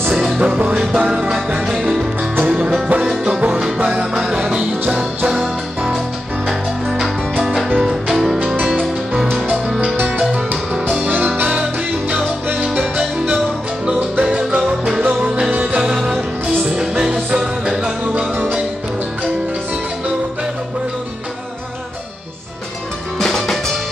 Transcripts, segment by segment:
se incorpora en Palma Canela.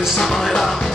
this night up.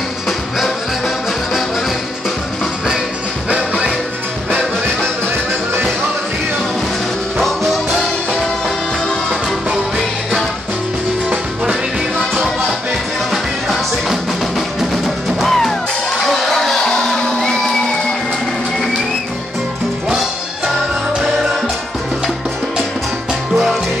Brother.